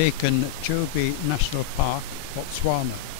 taken Chobe National Park, Botswana.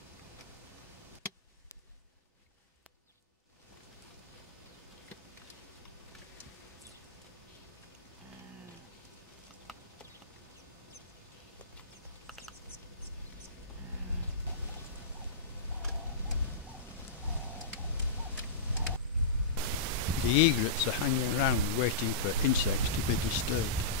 The egrets are hanging around waiting for insects to be disturbed.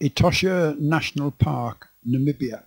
Etosha National Park, Namibia.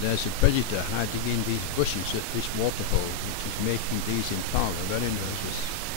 There's a predator hiding in these bushes at this waterhole which is making these impala very nervous.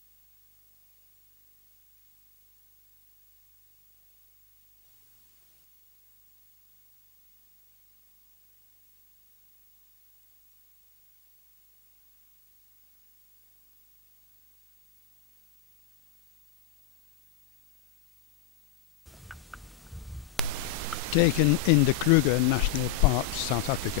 Taken in the Kruger National Park, South Africa.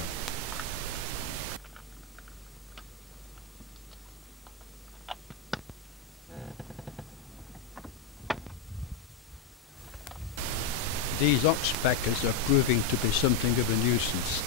These oxpeckers are proving to be something of a nuisance.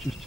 Just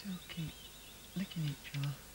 Still keep licking each other.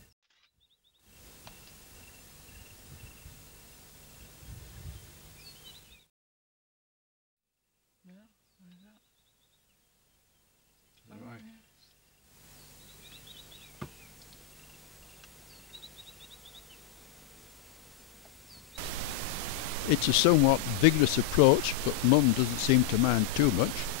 It's a somewhat vigorous approach, but Mum doesn't seem to mind too much.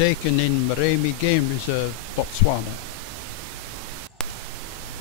Taken in Moremi Game Reserve, Botswana.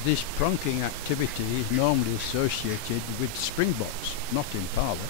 This pronking activity is normally associated with springboks, not impala.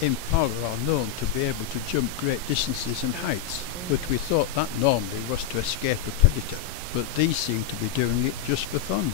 Impala are known to be able to jump great distances and heights, but we thought that normally was to escape a predator, but these seem to be doing it just for fun.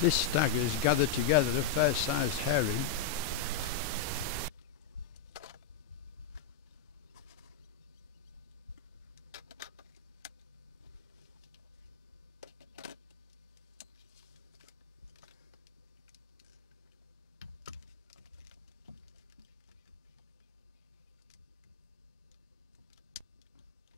This stag gathered together a fair-sized herring.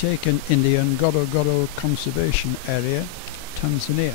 Taken in the Ngorongoro Conservation Area, Tanzania.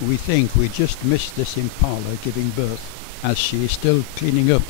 We think we just missed this impala giving birth as she is still cleaning up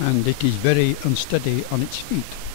and it is very unsteady on its feet.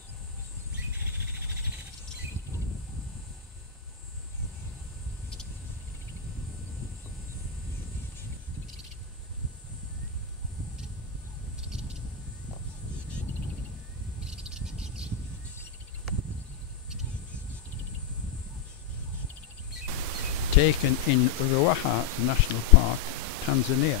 Taken in Ruaha National Park, Tanzania.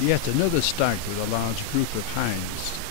Yet another stag with a large group of hinds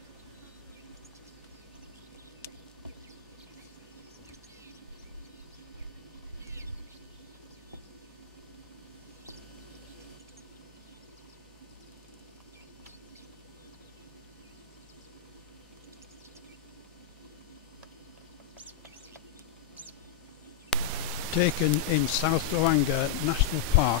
taken in South Luangwa National Park,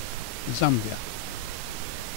Zambia.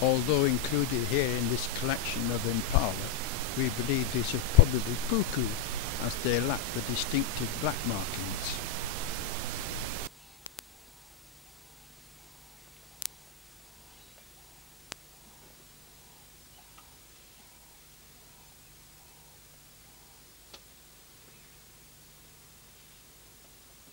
Although included here in this collection of impala, we believe these are probably puku as they lack the distinctive black markings.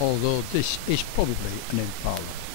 Although this is probably an impala.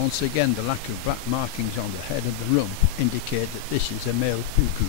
Once again the lack of black markings on the head and the rump indicate that this is a male puku.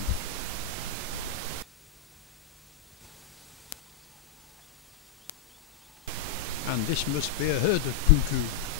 And this must be a herd of puku.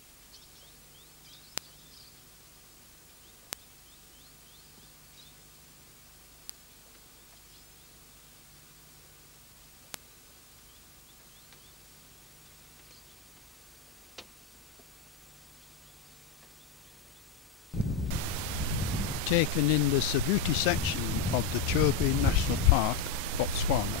Taken in the Savuti section of the Chobe National Park, Botswana.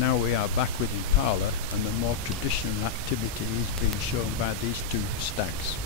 Now we are back with Impala and the more traditional activity is being shown by these two stags.